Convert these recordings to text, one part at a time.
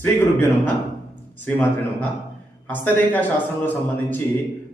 శ్రీ గురుభ్యో నమ శ్రీమాత్రి నమ. హస్తరేఖ శాస్త్రంలో సంబంధించి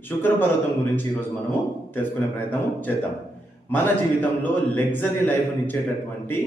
శుక్ర పర్వతం గురించి ఈరోజు మనము తెలుసుకునే ప్రయత్నం చేద్దాం. మన జీవితంలో లగ్జరీ లైఫ్ని ఇచ్చేటటువంటి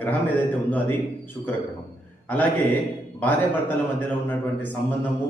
గ్రహం ఏదైతే ఉందో అది శుక్ర గ్రహం అలాగే భార్యాభర్తల మధ్యలో ఉన్నటువంటి సంబంధము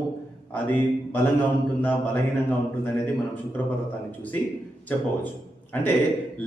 అది బలంగా ఉంటుందా బలహీనంగా ఉంటుందా అనేది మనం శుక్ర పర్వతాన్ని చూసి చెప్పవచ్చు. అంటే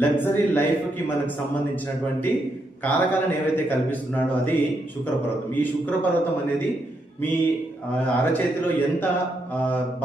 లగ్జరీ లైఫ్కి మనకు సంబంధించినటువంటి కారకాలను ఏవైతే కల్పిస్తున్నాడో అది శుక్రపర్వతం. ఈ శుక్రపర్వతం అనేది మీ అరచేతిలో ఎంత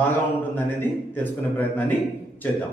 బాగా ఉంటుంది అనేది తెలుసుకునే ప్రయత్నాన్ని చేద్దాం.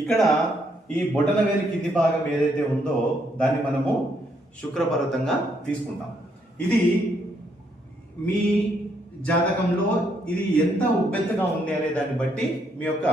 ఇక్కడ ఈ బొటన వేలు కింది భాగం ఏదైతే ఉందో దాన్ని మనము శుక్రపర్వతంగా తీసుకుంటాం. ఇది మీ జాతకంలో ఇది ఎంత ఉబ్బెత్తుగా ఉంది అనే దాన్ని బట్టి మీ యొక్క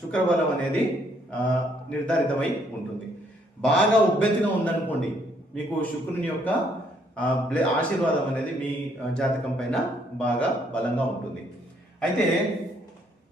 శుక్రబలం అనేది నిర్ధారితమై ఉంటుంది. బాగా ఉబ్బెత్తిన ఉందనుకోండి మీకు శుక్రుని యొక్క ఆశీర్వాదం అనేది మీ జాతకం పైన బాగా బలంగా ఉంటుంది. అయితే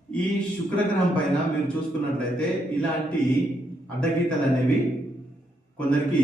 ఈ శుక్రగ్రహం పైన మీరు చూసుకున్నట్లయితే ఇలాంటి అడ్డగీతలు అనేవి కొందరికి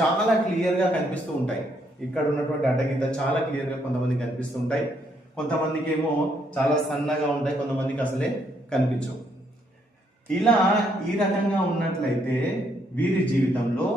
చాలా క్లియర్గా కనిపిస్తూ ఉంటాయి. ఇక్కడ ఉన్నటువంటి అడ్డగీత చాలా క్లియర్గా కొంతమందికి కనిపిస్తూ ఉంటాయి. కొంతమందికి ఏమో చాలా సన్నగా ఉంటాయి కొంతమందికి అసలే కనిపించవు. ఇలా ఈ రకంగా ఉన్నట్లయితే వీరి జీవితంలో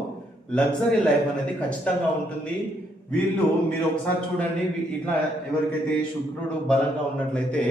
లగ్జరీ లైఫ్ అనేది ఖచ్చితంగా ఉంటుంది. వీళ్ళు మీరు ఒకసారి చూడండి ఇట్లా ఎవరికైతే శుక్రుడు బలంగా ఉన్నట్లయితే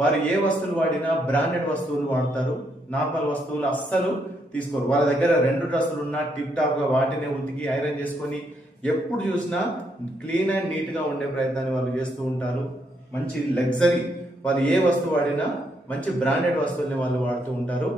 వారు ఏ వస్తువులు వాడినా బ్రాండెడ్ వస్తువులు వాడతారు. నార్మల్ వస్తువులు అస్సలు తీసుకోరు. వాళ్ళ దగ్గర రెండు డ్రెస్సులు ఉన్నా టిప్ టాప్గా వాటినే ఉతికి ఐరన్ చేసుకొని ఎప్పుడు చూసినా క్లీన్ అండ్ నీట్గా ఉండే ప్రయత్నాన్ని వాళ్ళు చేస్తూ ఉంటారు. మంచి లగ్జరీ. వారు ఏ వస్తువు వాడినా మంచి బ్రాండెడ్ వస్తువుల్ని వాళ్ళు వాడుతూ ఉంటారు.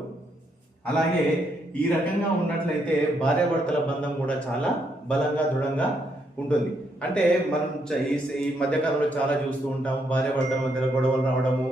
అలాగే ఈ రకంగా ఉన్నట్లయితే భార్యాభర్తల బంధం కూడా చాలా బలంగా దృఢంగా ఉంటుంది. అంటే మనం ఈ ఈ మధ్యకాలంలో చాలా చూస్తూ ఉంటాము భార్యాభర్తల మధ్య గొడవలు రావడము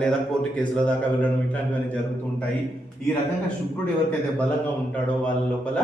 లేదా కోర్టు కేసుల దాకా వెళ్ళడం ఇట్లాంటివన్నీ జరుగుతూ ఉంటాయి. ఈ రకంగా శుక్రుడు ఎవరికైతే బలంగా ఉంటాడో వాళ్ళ లోపల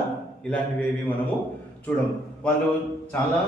ఇలాంటివి ఏవి మనము చూడము. వాళ్ళు చాలా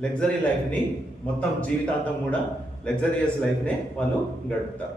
లగ్జరీ లైఫ్ని మొత్తం జీవితాంతం కూడా లగ్జరియస్ లైఫ్నే వాళ్ళు గడుపుతారు.